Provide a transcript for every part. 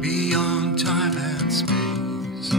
beyond time and space.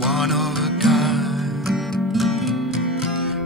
One of a kind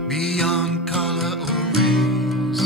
beyond color or race.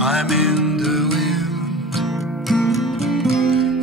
I'm in the wind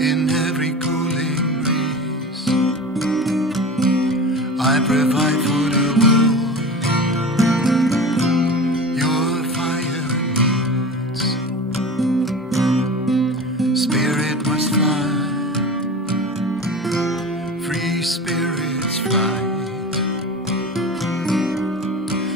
in every cooling breeze. I provide. Spirits flight.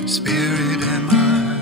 Spirit am I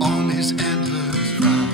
on this endless ride.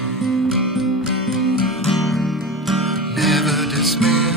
Never despair,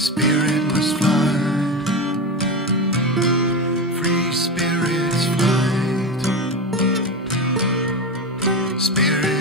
Spirit must fly, free spirits fly. Spirit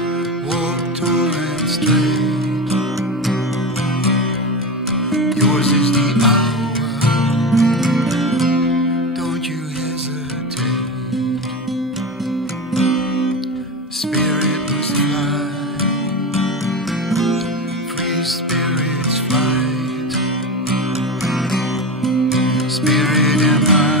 Cinema.